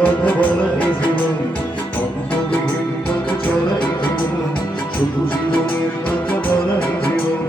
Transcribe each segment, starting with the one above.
কথা বলা এই জীবন অন্তবিহীন পথ চলা এই জীবন শুধু জীবনের কথা বলা এই জীবন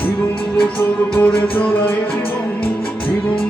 জীবন দোষর করে চলা এই জীবন জীবন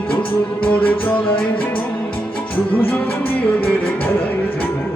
শুধু শুধু নিয়োগের খেলা এই জীবন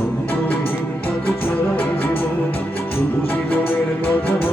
অন্তবিহীন পথ চলা এই জীবন শুধু জীবনের কথা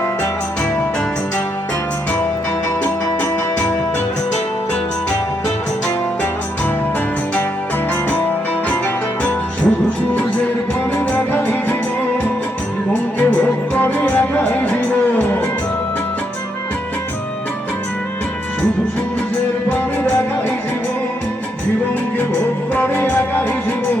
জীবনকে ভোগ করে একাই জীবন,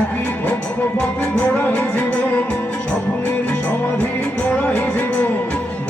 একই ভক্ত পথে ঘোড়াই জীবন, স্বপ্নের সমাধি ঘোড়াই জীবন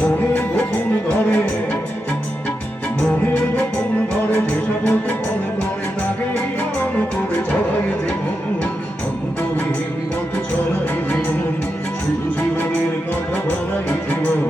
মনের গোপন ঘরে মনের গোপন ঘরে যেসব মনে করে তাকে স্মরণ করে চলাই জীবন অন্তহীন মত চলাই জীবন, শুধু জীবনের কথা বলাই জীবন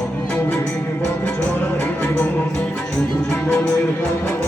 অন্তহীন মত চলাই জীবন, শুধু জীবনের কথা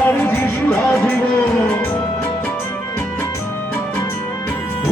আর যিশুরা জীবন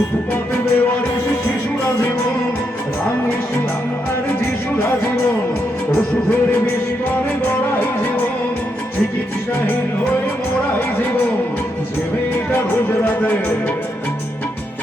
উৎপাদে বেওয়ারিশ শিশুরা জীবন রাম ইসলাম আর যিশুরা জীবন ওষুধের বেশ করে গড়াই জীবন চিকিৎসাহীন হয়ে মরাই জীবন যে মেয়েটা রোজ রাতে,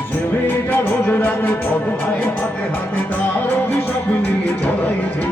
যে মেয়েটা রোজ রাতে পদ্মায় হাতে হাতে তার অভিশাপ নিয়ে চলাই জীবন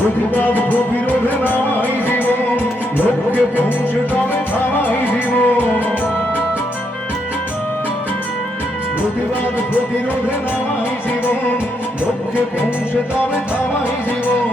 প্রতিবাদ প্রতিরোধে নামাই জীবন লোককে পৌঁছে তবে থামাই জীবন। প্রতিবাদ প্রতিরোধে নামাই জীবন লোককে পৌঁছে তবে থামাই জীবন।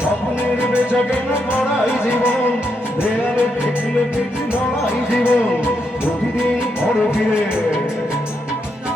স্বপ্নের বেচা কেনা করাই জীবন, দেয়ালে ঠেকলে পিঠ লড়াই জীবন। প্রতিদিন ঘরে ফিরে,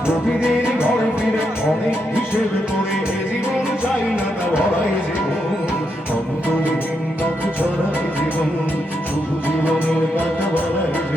প্রতিদিন ঘরে ফিরে অনেক হিসেব করে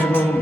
জীবন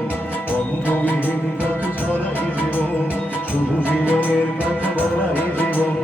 অন্তহীন পথ ছড়াই জীবন, শুধু জীবনের কথা বলাই জীবন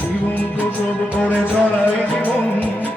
জীবন তো সব করে চলাই জীবন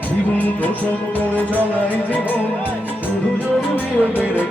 জীবন তো সব করে চলাই জীবন, শুধু জরুরি বেড়ে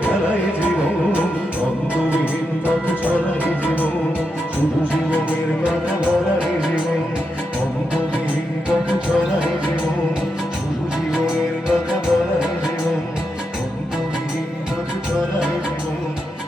জীবন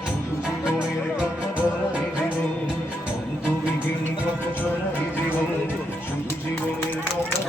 শুধু জীবনের কথা জীবন জীবন শুধু জীবনের কথা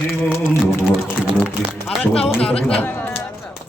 জীবন ধন্যবাদ শুভরাত্রি।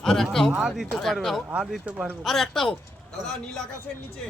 আর একটা হোক। আর দিতে পারবে আর দিতে পারবে আর একটা হোক। দাদা নীল আকাশের নিচে।